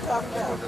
talking about?